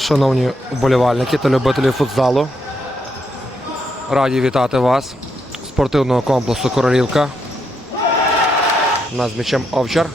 Шановні вболівальники та любителі футзалу, раді вітати вас спортивного комплексу Королівка. У нас з м'ячем Овчар.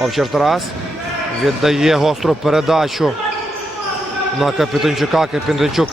Овчар Тарас віддає гостру передачу на Капітанчука. Капітанчук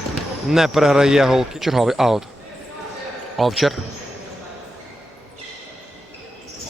не переграє гол. Черговий аут. Овчар.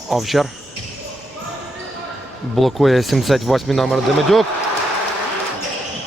Овчар. Блокує 78-й номер Демидюк.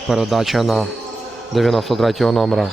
Передача на 93-го номера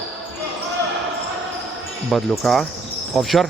Бадлюка. Овчар.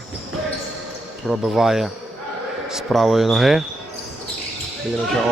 Пробиває з правої ноги.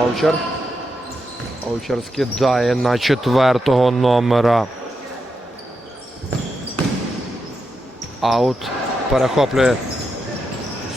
Овчар. Овчар скидає на четвертого номера. Аут. Перехоплює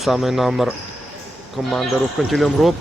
самий номер команди Рух Контілюм Груп.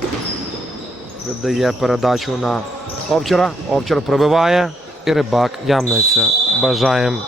Віддає передачу на Овчара. Овчар пробиває. І рибак ямниця. Бажаємо.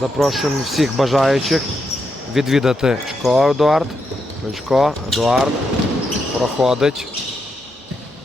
Запрошуємо всіх бажаючих відвідати Чко Едуард. Кличко, Едуард. Проходить.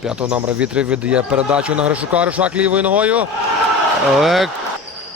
П'ятого номера вітрів віддає передачу на Гришука. Гришак лівою ногою. Е,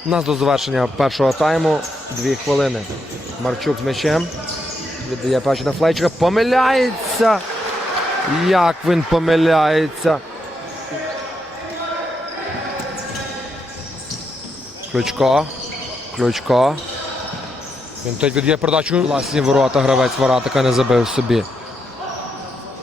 У нас до завершення першого тайму дві хвилини. Марчук з м'ячем. Віддає передачу на Флейчика. Помиляється. Як він помиляється. Ключко. Ключко. Він тоді віддає передачу. Власні ворота. Гравець Воратика не забив собі.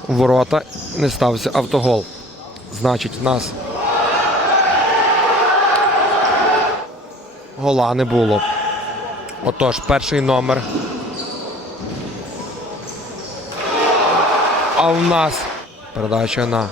Ворота не стався автогол. Значить, в нас гола не було. Отож, перший номер. А в нас передача на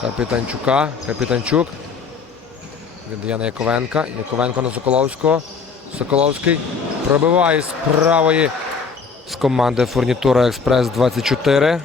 Капітанчука. Капітанчук. Віддає на Яковенка. Яковенко на Соколовського. Соколовський пробиває з правої з команди Фурнітура Експрес 24.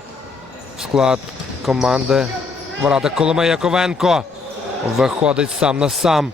В склад команди Варата Коломей Яковенко. Виходить сам на сам.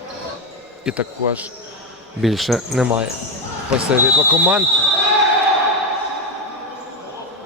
І також більше немає пасиві для команд.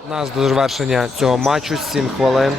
Нас до завершення цього матчу 7 хвилин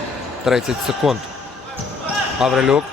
30 секунд. Гаврилюк.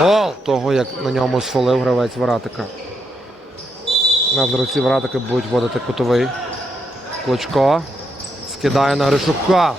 Гол того, як на ньому сфолив гравець Варатика. На руці Варатика будуть вводити кутовий. Клочко. Скидає на Гришука.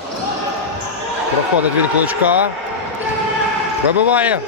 Проходить він Клочка. Пробиває.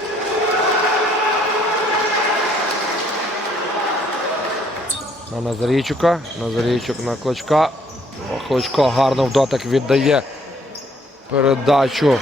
На Назарійчука. Назарійчук на Клочка. Клочко гарно в дотик віддає передачу